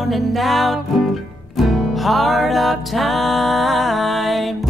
down and out. Hard up times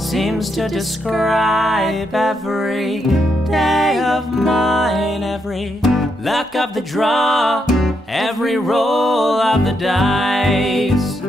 seems to describe every day of mine, every luck of the draw, every roll of the dice.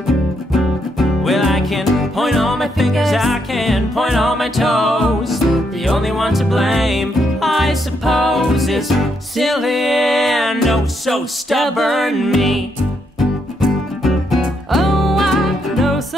Well, I can point all my fingers, I can point all my toes. The only one to blame, I suppose, is silly and oh so stubborn me.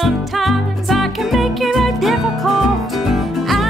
Sometimes I can make you very difficult.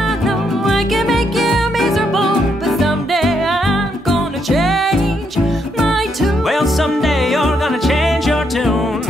I know I can make you miserable, but someday I'm gonna change my tune. Well, someday you're gonna change your tune.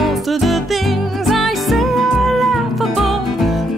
Most of the things I say are laughable,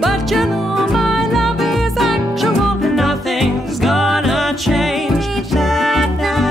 but you know my love is actual. and Nothing's gonna change that now.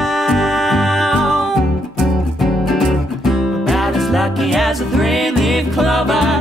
About as lucky as a three-leaf clover.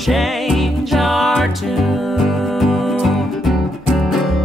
Change our tune.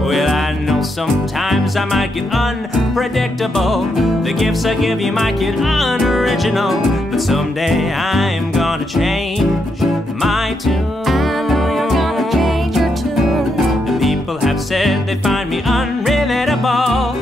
Well, I know sometimes I might get unpredictable. The gifts I give you might get unoriginal. But someday I'm gonna change my tune. I know you're gonna change your tune. The people have said they find me unrelatable.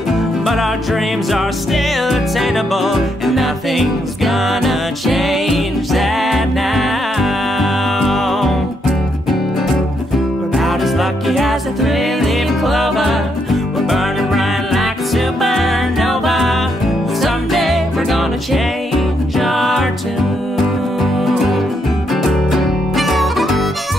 But our dreams are still attainable. And nothing's gonna change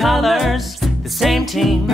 colors, the same team.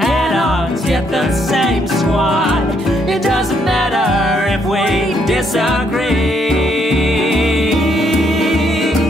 At odds, yet the same squad. It doesn't matter if we disagree.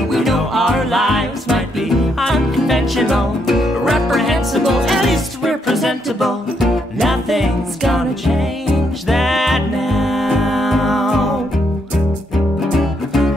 We know our lives might be unconventional, reprehensible. At least we're presentable. Nothing's gonna change that now.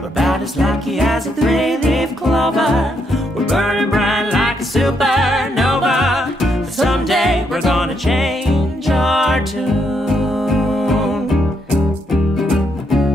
We're about as lucky as a three-leaf clover. We're burning bright a supernova. Someday we're gonna change our tune.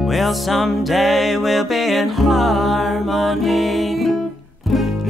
Well, someday we'll be in harmony.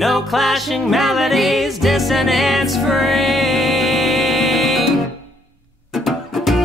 No clashing melodies, dissonance free.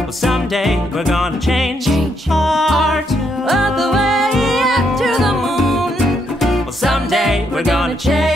Well, someday we're gonna change our tune. All the way up to the moon. Well, someday we're gonna change